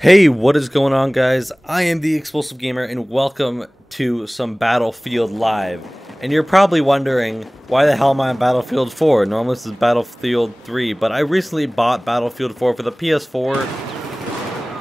Hey, what is going on guys? I am the Explosive Gamer and welcome to some Battlefield Live. And you're probably wondering, why the hell am I on Battlefield 4? Normally this is Battlefield 3, but I recently bought Battlefield 4 for the PS4.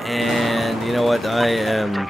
And you know what, I am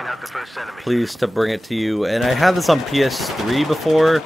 pleased to bring it to you. And I had this on PS3 before,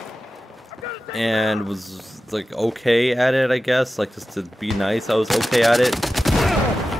and was like okay at it, I guess. Like just to be nice, I was okay at it.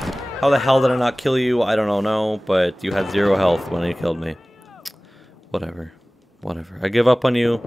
How the hell did I not kill you? I don't know, but you had zero health when you killed me. Whatever. Whatever. I give up on you,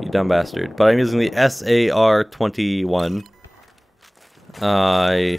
you dumb bastard. But I'm using the SAR-21. Uh, I...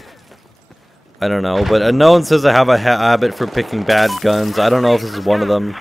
I don't know, but Unknown says I have a ha habit for picking bad guns. I don't know if this is one of them.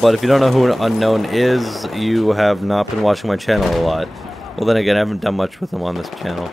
But if you don't know who Unknown is, you have not been watching my channel a lot. Well, then again, I haven't done much with him on this channel.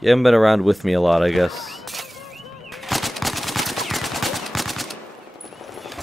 You haven't been around with me a lot, I guess.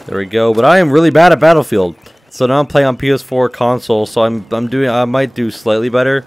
There we go. But I am really bad at Battlefield. So now I'm playing on PS4 console, so I'm I'm doing I might do slightly better.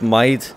Might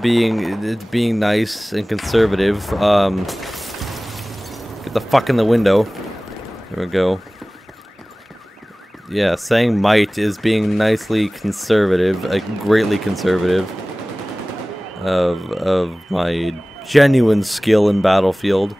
being being nice and conservative. Um Get the fuck in the window. There we go. Yeah, saying might is being nicely conservative, like greatly conservative of of my genuine skill in Battlefield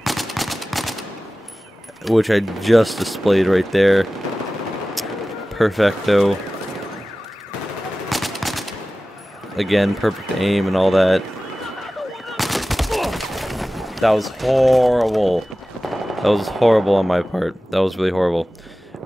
which I just displayed right there. Perfecto. Again, perfect aim and all that. That was horrible. That was horrible on my part. That was really horrible.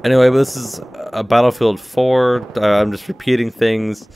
Anyway, this is a Battlefield 4. Uh, I'm just repeating things.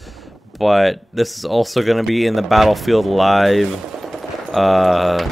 But this is also going to be in the Battlefield Live uh,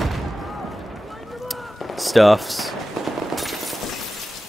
stuffs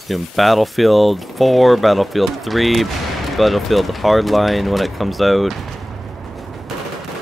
doing Battlefield 4, Battlefield 3, Battlefield Hardline when it comes out.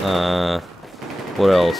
Uh, what else?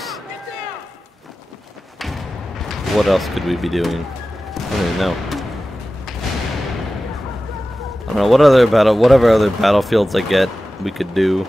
What else could we be doing? I don't even know. I don't know what other battle, whatever other battlefields I get, we could do.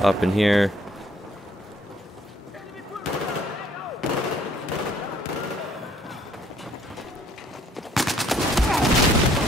Up in here.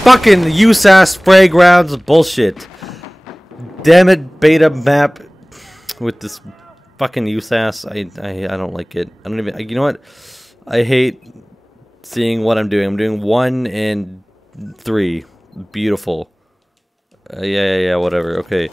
Fucking USAS spray grounds bullshit. Damn it, beta map with this fucking USAS. I, I I don't like it. I don't even. You know what? I hate seeing what I'm doing. I'm doing one and three. Beautiful. Uh, yeah, yeah, yeah. Whatever. Okay.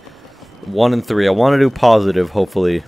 One and three. I want to do positive. Hopefully.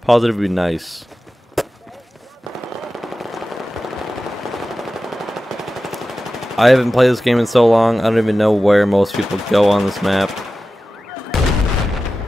Positive would be nice. I haven't played this game in so long, I don't even know where most people go on this map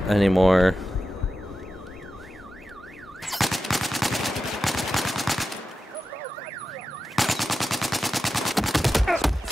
anymore.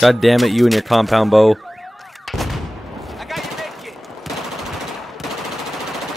God damn it, you and your compound bow.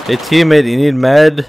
Hey teammate, you need med?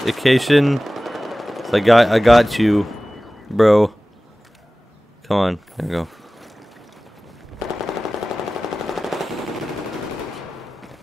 Vacation? I got I got you, bro. Come on, there we go.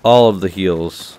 all of the heels.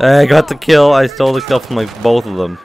I got the kill. I stole the kill from like both of them.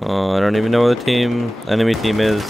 Oh, I don't even know where the team, enemy team is.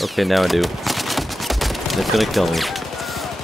Okay, now I do. It's gonna kill me.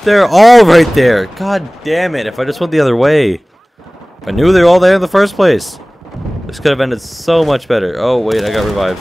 They're all right there. God damn it! If I just went the other way, I knew they were all there in the first place. This could have ended so much better. Oh, wait, I got revived.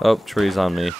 Oh, trees on me.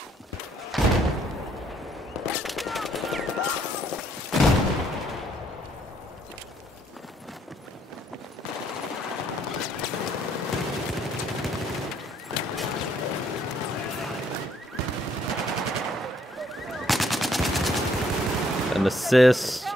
An assist.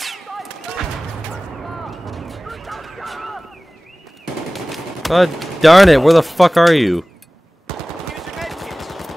God darn it, where the fuck are you?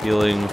Healing.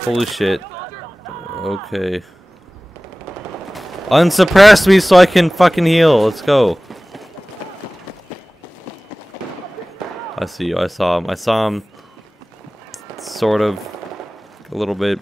Holy shit. Okay. Unsuppress me so I can fucking heal. Let's go. I see you. I saw him. I saw him. Sort of. A little bit.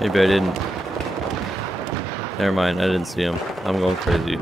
Maybe I didn't. Never mind, I didn't see him. I'm going crazy.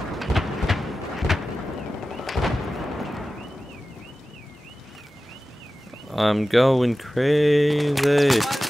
I'm going crazy.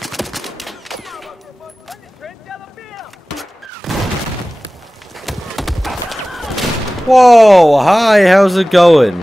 Whoa! Hi, how's it going?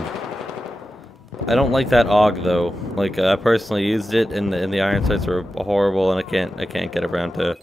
I don't like that AUG though. Like uh, I personally used it, and the, and the iron sights are horrible, and I can't I can't get around to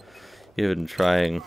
even trying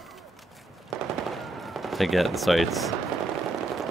to get the sights.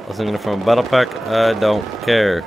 Listening from a battle pack, I don't care.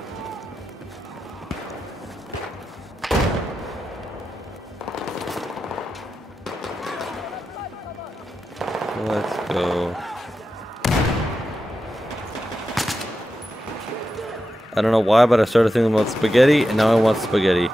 I don't know why, but I started thinking about spaghetti, and now I want spaghetti.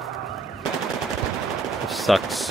Which sucks.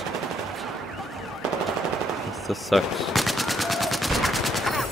This just sucks.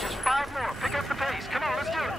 Just five more. Pick up the pace. Come on, let's do it.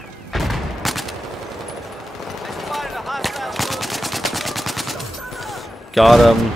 Got him.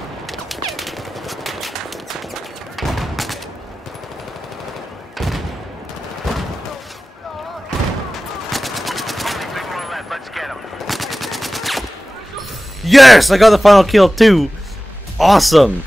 Big one left. Let's get him. Yes! I got the final kill too! Awesome!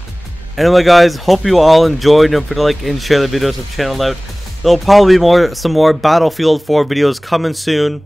Anyway guys, hope you all enjoyed. Don't forget to like and share the videos of channel out. There'll probably be more some more Battlefield 4 videos coming soon.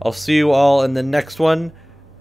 I'll see you all in the next one.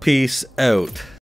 Peace out.